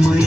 my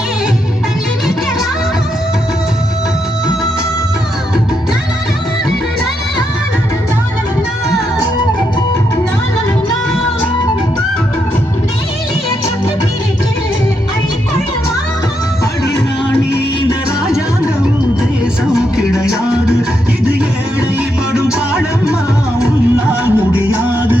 இது ஏழைப்படும் பாடம்மா உன்னால் முடியாது.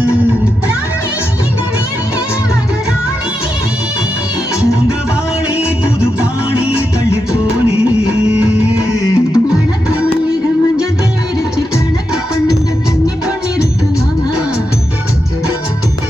உங்க பாணி புது பாணி தள்ளி போனி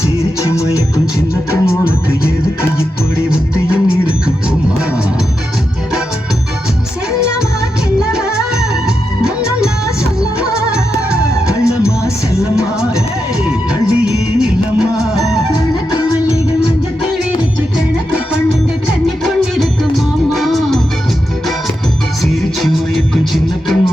சிரிச்சு மயக்கும் சின்ன உனக்கு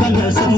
ಕನಸ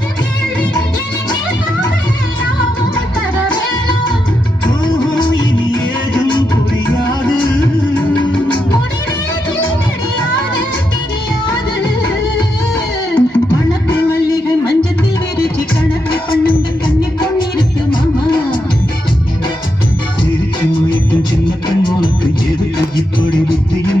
சின்ன பெண் உனக்கு எதுக்கு இப்படி புத்தியின்